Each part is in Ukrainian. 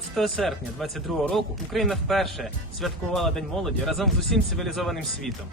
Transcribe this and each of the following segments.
15 серпня 22 року Україна вперше святкувала День молоді разом з усім цивілізованим світом.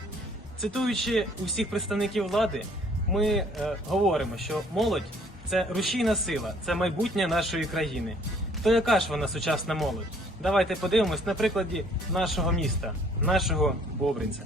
Цитуючи усіх представників влади, ми е, говоримо, що молодь це рушійна сила, це майбутнє нашої країни. То яка ж вона сучасна молодь? Давайте подивимось на прикладі нашого міста, нашого Бобринця.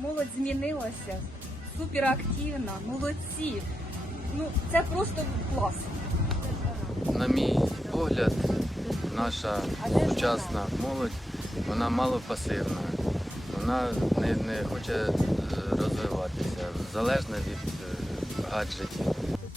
Молодь змінилася, суперактивна, молодці. Ну, це просто клас. На мій погляд, наша сучасна молодь, вона мало пасивна, вона не, не хоче е, розвиватися, залежна від е, гаджетів.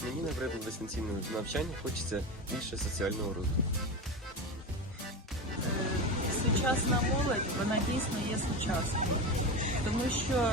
Мені, наприклад, дистанційного навчання хочеться більше соціального розвитку. сучасна молодь вона дійсно є сучасною, тому що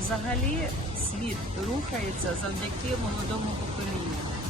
взагалі світ рухається завдяки молодому поколінню.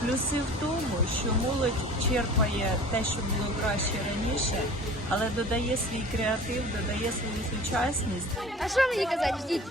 Плюси в тому, що молодь черпає те, що було краще раніше, але додає свій креатив, додає свою сучасність. А що мені казати? Ждіть.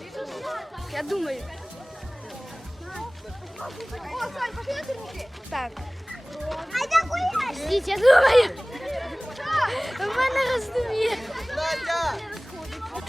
Я думаю. Так. Ждіть, я думаю. У мене роздум'є.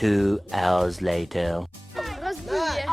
Two hours later. Роздум'є.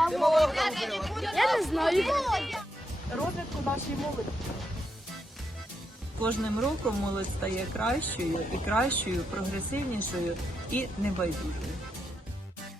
Я не знаю. Кожним роком молодь стає кращою і кращою, прогресивнішою і небайдужою.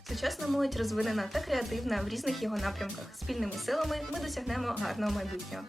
Сучасна молодь розвинена та креативна в різних його напрямках. Спільними силами ми досягнемо гарного майбутнього.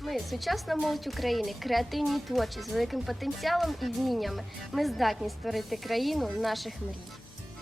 Ми сучасна молодь України, креативні і творчі, з великим потенціалом і вміннями. Ми здатні створити країну наших мрій.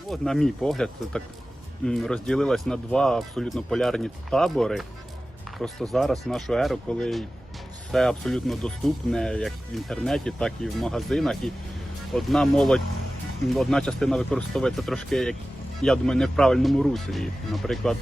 От, на мій погляд, це так м, розділилась на два абсолютно полярні табори. Просто зараз, в нашу еру, коли все абсолютно доступне, як в інтернеті, так і в магазинах. І одна молодь, одна частина використовується трошки, як я думаю, не в правильному руслі. Наприклад,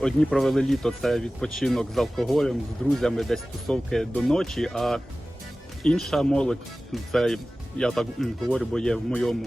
одні провели літо це відпочинок з алкоголем, з друзями, десь тусовки до ночі, а інша молодь, це я так говорю, бо є в моєму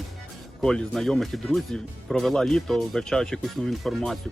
колі знайомих і друзів, провела літо, вивчаючи якусь нову інформацію.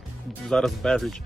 Зараз безліч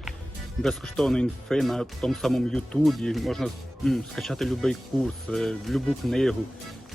безкоштовної інфи на тому самому Ютубі. Можна м, скачати будь-який курс, е, любу книгу.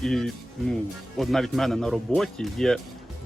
І ну, от навіть в мене на роботі є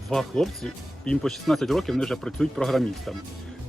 два хлопці, їм по 16 років вони вже працюють програмістами.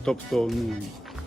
Тобто,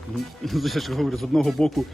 ну я ж говорю, з одного боку.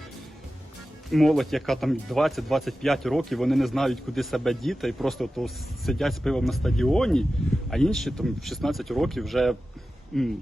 Молодь, яка там 20-25 років, вони не знають, куди себе діти, і просто то сидять з пивом на стадіоні, а інші там в 16 років вже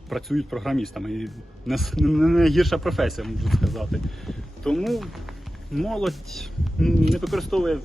працюють програмістами. І не, с- не, не гірша професія, можу сказати. Тому молодь не використовує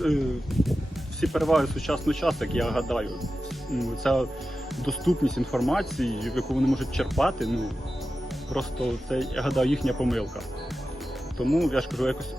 е, всі переваги сучасного часу, як я гадаю. Ця доступність інформації, яку вони можуть черпати, ну просто це, я гадаю, їхня помилка. Тому я ж кажу, якось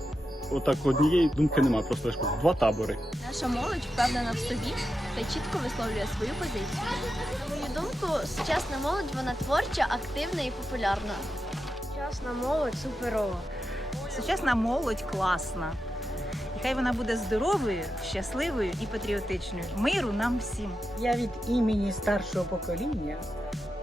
отак однієї думки немає. Просто ж два табори. Наша молодь впевнена в собі та чітко висловлює свою позицію. На мою думку, сучасна молодь вона творча, активна і популярна. Сучасна молодь суперова. Сучасна молодь класна. І хай вона буде здоровою, щасливою і патріотичною. Миру нам всім. Я від імені старшого покоління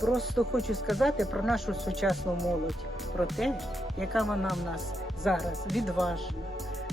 просто хочу сказати про нашу сучасну молодь, про те, яка вона в нас зараз відважна,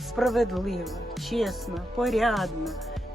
справедлива, чесна, порядна.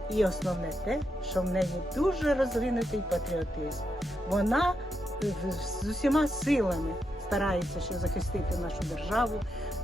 І основне те, що в неї дуже розвинутий патріотизм. Вона з усіма силами старається ще захистити нашу державу,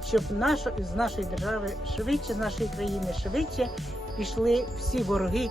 щоб наша, з нашої держави швидше, з нашої країни швидше пішли всі вороги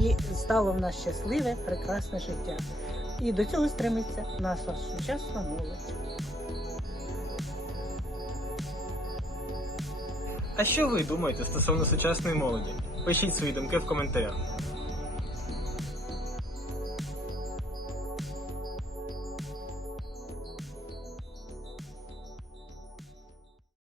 і стало в нас щасливе, прекрасне життя. І до цього стремиться наша сучасна молодь. А що ви думаєте стосовно сучасної молоді? Пишіть свої думки в коментарях.